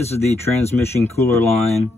This is the transmission cooler line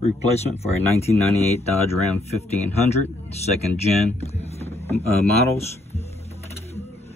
replacement for a 1998 Dodge Ram 1500, second gen uh, models.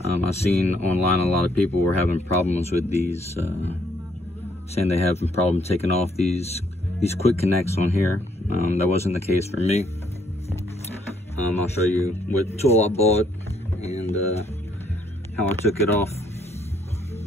Um, I've seen online a lot of people were having problems with these, uh, saying they have a problem taking off these these quick connects on here. Um, that wasn't the case for me. Um, I'll show you what tool I bought and uh, how I took it off.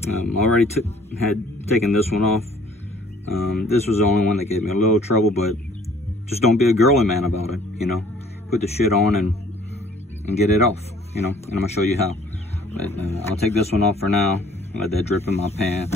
Um, already took had taken this one off. Um, this was the only one that gave me a little trouble, but just don't be a girly man about it, you know. Put the shit on and and get it off, you know, and I'm gonna show you how. But, uh, I'll take this one off for now, let that drip in my pan.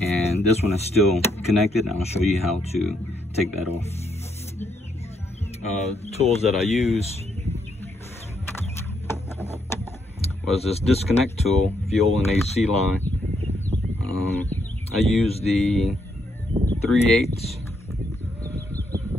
And this one is still connected, and I'll show you how to take that off. Uh, tools that I use was this disconnect tool, fuel and AC line. Um, I use the 3 eighths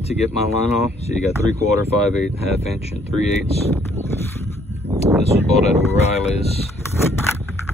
to get my line off. So you got 3 quarter, 5 8, half inch, and 3 eighths. This was bought at O'Reilly's.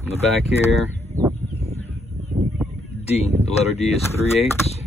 On the back here, D, the letter D is 3 eighths.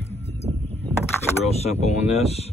real simple on this.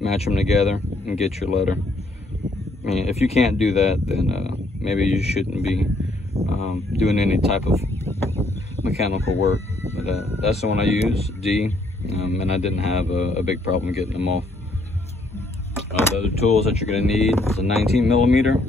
Match them together and get your letter. I mean, if you can't do that, then uh, maybe you shouldn't be um, doing any type of mechanical work. But uh, that's the one I use, D, um, and I didn't have a, a, big problem getting them off. Uh, the other tools that you're going to need is a 19 millimeter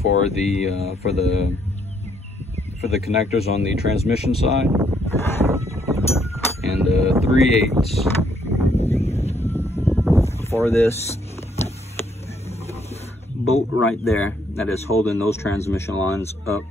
for the uh, for the for the connectors on the transmission side, and uh, 3 eighths for this bolt right there that is holding those transmission lines up.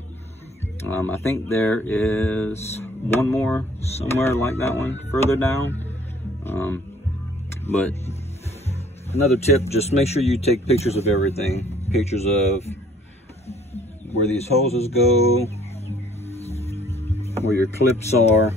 Um, I think there is one more somewhere like that one further down. Um, but another tip, just make sure you take pictures of everything. Pictures of where these hoses go, where your clips are.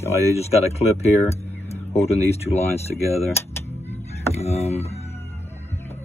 So I just got a clip here holding these two lines together. Um,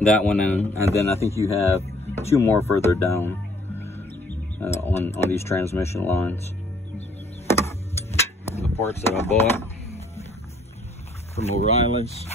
that one and, and then I think you have two more further down uh, on, on these transmission lines. The parts that I bought from O'Reilly's.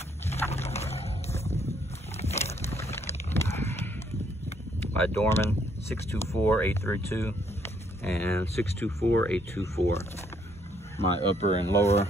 By Dorman 624-832 and 624-824. My upper and lower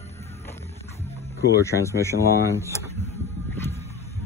cooler transmission lines.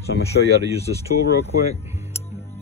So I'm gonna show you how to use this tool real quick.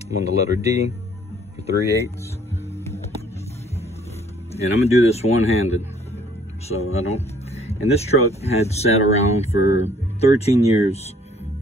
I'm on the letter D for 3 eighths. And I'm gonna do this one-handed. So I don't, and this truck had sat around for 13 years,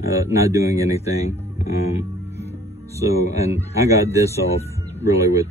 uh, not doing anything. Um, so, and I got this off really with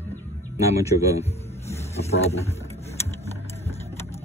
not much of a, a problem.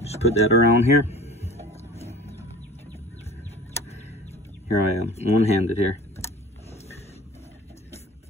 Just put that around here. Here I am, one-handed here.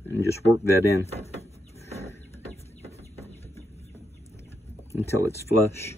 And just work that in until it's flush.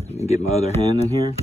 Let me get my other hand in here.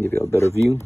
Give you a better view.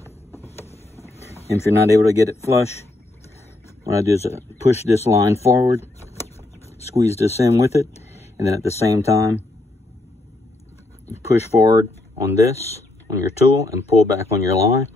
And if you're not able to get it flush, what I do is uh, push this line forward, squeeze this in with it, and then at the same time, push forward on this, on your tool, and pull back on your line.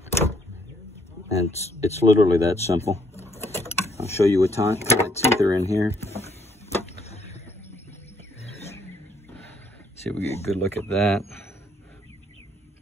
And it's, it's literally that simple. I'll show you what kind of teeth are in here. See if we get a good look at that.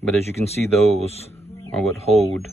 But as you can see, those are what hold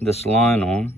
this line on.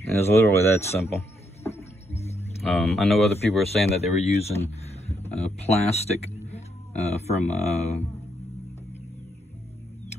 It's literally that simple. Um, I know other people are saying that they were using uh, plastic uh, from uh,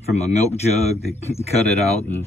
from a milk jug. They cut it out and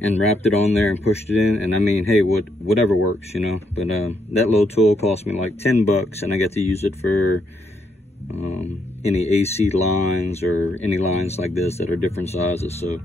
and wrapped it on there and pushed it in. And I mean, hey, what whatever works, you know. But uh, that little tool cost me like 10 bucks, and I got to use it for um, any AC lines or any lines like this that are different sizes. So,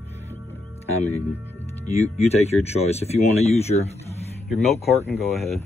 I mean, you you take your choice. If you want to use your your milk carton, go ahead.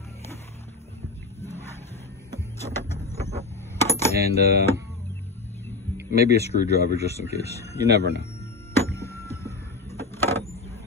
and uh, maybe a screwdriver just in case. You never know.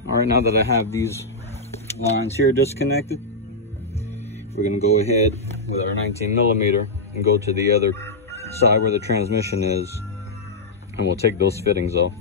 All right, now that I have these lines here disconnected, we're gonna go ahead with our 19 millimeter and go to the other side where the transmission is, and we'll take those fittings off.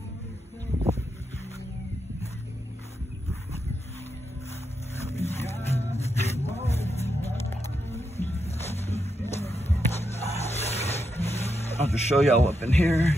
I'll just show y'all up in here.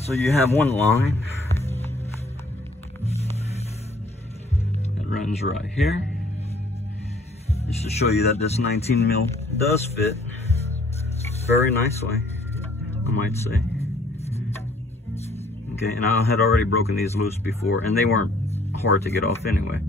So you have one line that runs right here. Just to show you that this 19 mil does fit very nicely, I might say. Okay, and I had already broken these loose before and they weren't hard to get off anyway.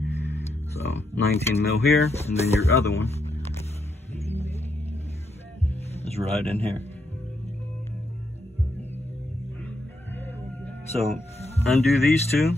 So 19 mil here, and then your other one is right in here. So undo these two.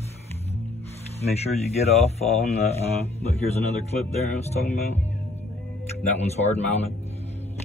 Make sure you get off on the, uh, look, here's another clip there I was talking about. That one's hard mounted.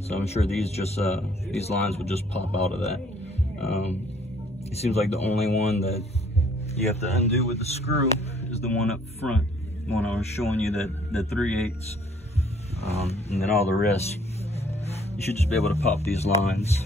So I'm sure these just, uh, these lines would just pop out of that. Um, it seems like the only one that you have to undo with the screw is the one up front. One I was showing you that, the 3 eighths. Um, and then all the rest, you should just be able to pop these lines,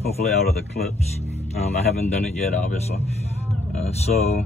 hopefully out of the clips. Um, I haven't done it yet, obviously. Uh, so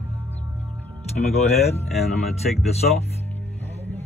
I'm gonna go ahead and I'm gonna take this off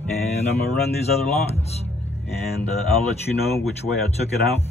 and I'm gonna run these other lines. And uh, I'll let you know which way I took it out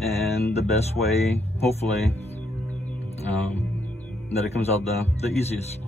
and the best way, hopefully, um, that it comes out the, the easiest.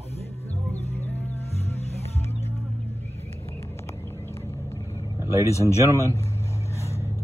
Ladies and gentlemen,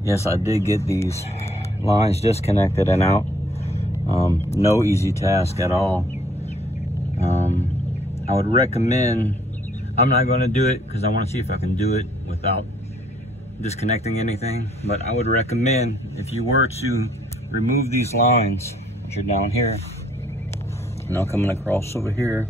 yes, I did get these lines disconnected and out. Um, no easy task at all. Um, I would recommend, I'm not going to do it because I want to see if I can do it without disconnecting anything. But I would recommend if you were to remove these lines, which are down here, now coming across over here,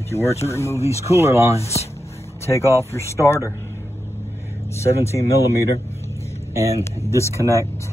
if you were to remove these cooler lines, take off your starter, 17 millimeter, and disconnect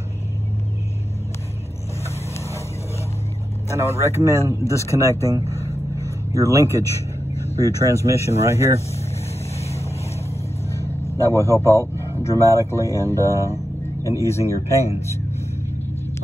and I would recommend disconnecting your linkage for your transmission right here. That will help out dramatically and uh, in easing your pains.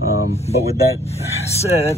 Um, but with that said,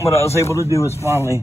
what I was able to do is finally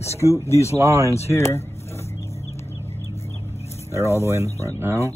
scoot these lines here. They're all the way in the front now.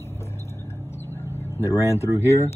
They ran through here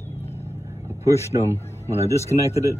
pushed them, when I disconnected it,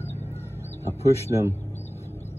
I pushed them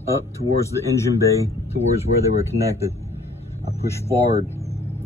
up towards the engine bay, towards where they were connected. I pushed forward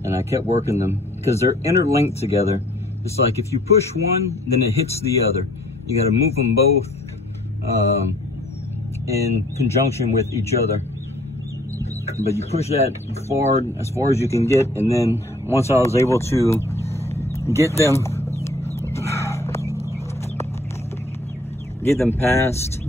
and I kept working them because they're interlinked together. It's like if you push one, then it hits the other. You got to move them both um, in conjunction with each other. But you push that forward as far as you can get. And then once I was able to get them get them past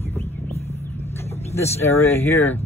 this area here,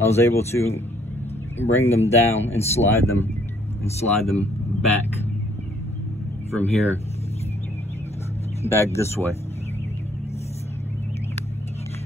I was able to bring them down and slide them and slide them back from here back this way.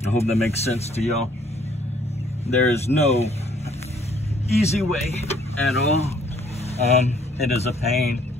I hope that makes sense to y'all. There is no easy way at all. Um, it is a pain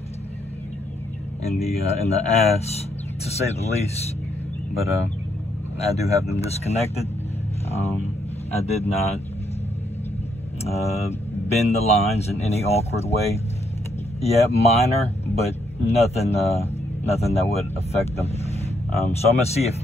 in the uh, in the ass to say the least. But uh, I do have them disconnected. Um, I did not uh, bend the lines in any awkward way. Yeah, minor, but nothing, uh, nothing that would affect them. Um, so I'm gonna see if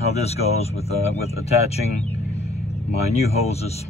how this goes with uh, with attaching my new hoses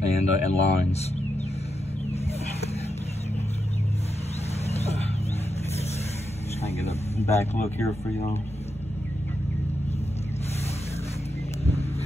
and uh, and a back look here for y'all.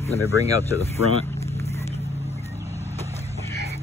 Let me bring out to the front.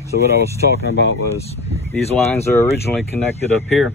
So what I was talking about was these lines are originally connected up here.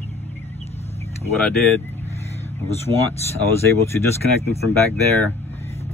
What I did was once I was able to disconnect them from back there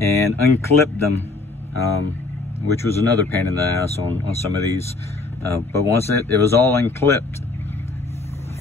and unclip them, um, which was another pain in the ass on, on some of these. Uh, but once it, it was all unclipped,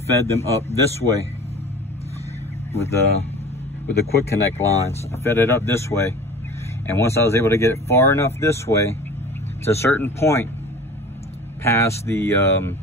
fed them up this way with the with the quick connect lines. I fed it up this way And once I was able to get it far enough this way, to a certain point, past the, um,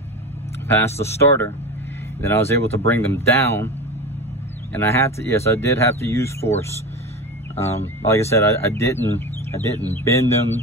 past the starter, then I was able to bring them down. And I had to, yes, I did have to use force. Um, like I said, I, I didn't, I didn't bend them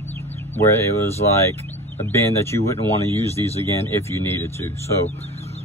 where it was like a bend that you wouldn't want to use these again if you needed to. So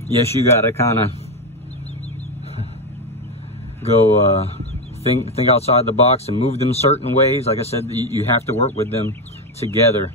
yes, you got to kind of go uh, think think outside the box and move them certain ways. Like I said, you, have to work with them together.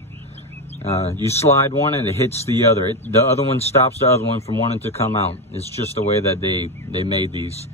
Uh, you slide one and it hits the other. It, the other one stops the other one from wanting to come out. It's just the way that they, they made these.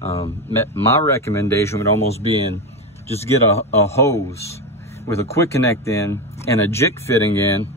Um, my recommendation would almost be in just get a, a hose with a quick connect in and a jig fitting in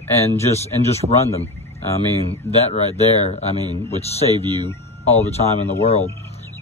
and just and just run them. I mean, that right there, I mean, would save you all the time in the world.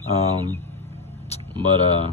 Um, but uh,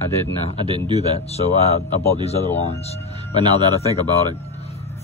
I didn't. Uh, I didn't do that, so I, I, bought these other lines. But now that I think about it,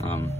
um,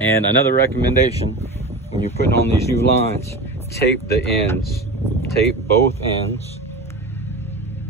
and another recommendation when you're putting on these new lines, tape the ends. Tape both ends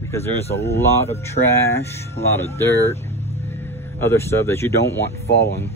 because there's a lot of trash, a lot of dirt, other stuff that you don't want falling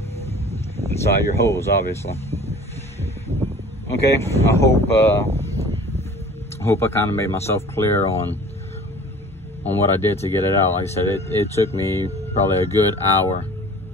inside your hose, obviously. Okay, I hope uh, I hope I kind of made myself clear on on what I did to get it out. Like I said, it, it took me probably a good hour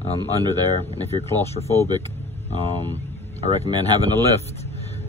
um, under there. And if you're claustrophobic, um, I recommend having a lift.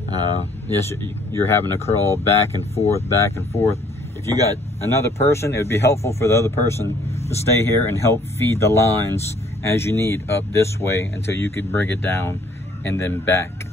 Uh, yes, you're having to crawl back and forth, back and forth. If you got another person, it would be helpful for the other person to stay here and help feed the lines as you need up this way until you can bring it down and then back.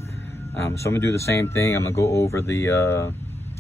Um, so I'm gonna do the same thing. I'm gonna go over the uh,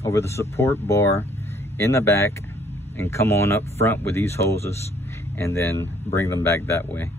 over the support bar in the back and come on up front with these hoses and then bring them back that way.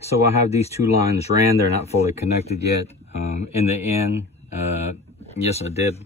So I have these two lines ran. They're not fully connected yet. Um, in the end, uh, yes, I did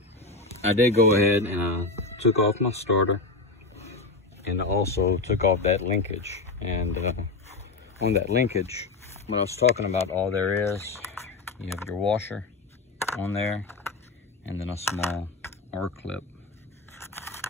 I did go ahead and uh, took off my starter and also took off that linkage. And uh, on that linkage, what I was talking about, all there is, you have your washer on there and then a small R-clip.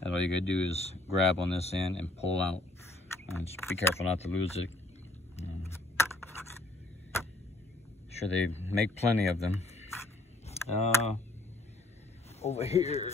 And all you gotta do is grab on this end and pull out. And just be careful not to lose it. sure they make plenty of them. Uh, over here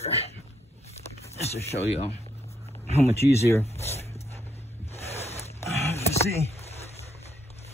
just to show you how much easier. You see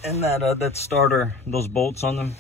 and that uh, that starter those bolts on them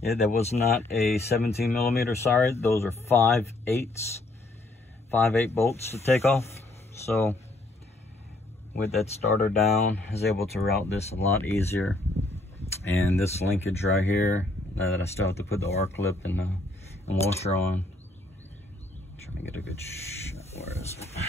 yeah that was not a 17 millimeter sorry those are 5 eighths 5 8 bolts to take off. So with that starter down I was able to route this a lot easier. And this linkage right here that I still have to put the R clip and, uh, and washer on To get a good shot. Where is it?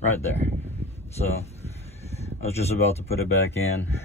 Right there. So I was just about to put it back in.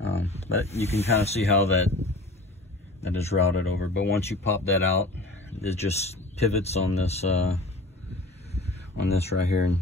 Um, but you can kind of see how that that is routed over. But once you pop that out, it just pivots on this uh, on this right here and,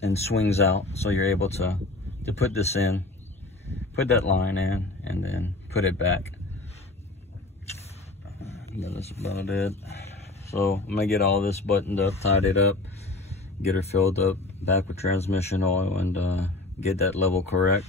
and swings out. So you're able to to put this in, put that line in, and then put it back that's about it. So I'm gonna get all this buttoned up, tied it up, get her filled up back with transmission oil and uh, get that level correct.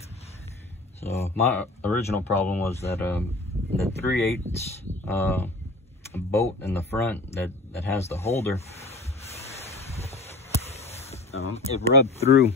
So my original problem was that um, the 3 8 uh, bolt in the front that, that has the holder, um, it rubbed through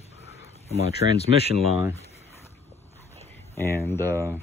my transmission line and uh,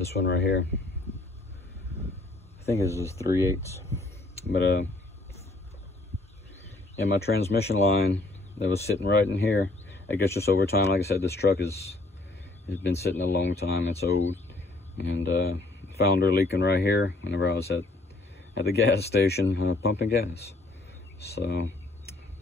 this one right here. I think this is 3 eighths. But uh yeah, my transmission line that was sitting right in here, I guess just over time, like I said, this truck is has been sitting a long time, it's old. And uh found her leaking right here whenever I was at at the gas station uh, pumping gas. So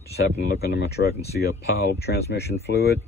just happened to look under my truck and see a pile of transmission fluid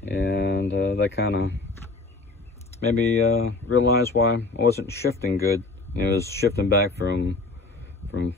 and uh, that kind of maybe uh, realize why I wasn't shifting good. It was shifting back from from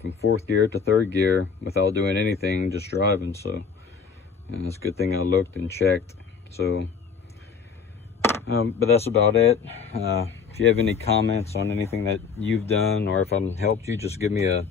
from fourth gear to third gear without doing anything, just driving. So and it's a good thing I looked and checked. So, um, but that's about it. Uh, if you have any comments on anything that you've done or if I'm helped you, just give me a,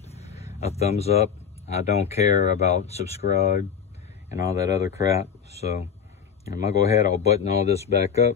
a thumbs up. I don't care about subscribe and all that other crap. So I'm gonna go ahead, I'll button all this back up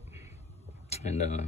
and uh,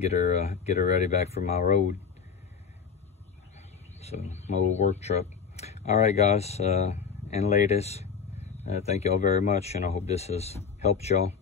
get her uh, get her ready back for my road. So my old work truck. All right, guys uh, and ladies, uh, thank y'all very much, and I hope this has helped y'all.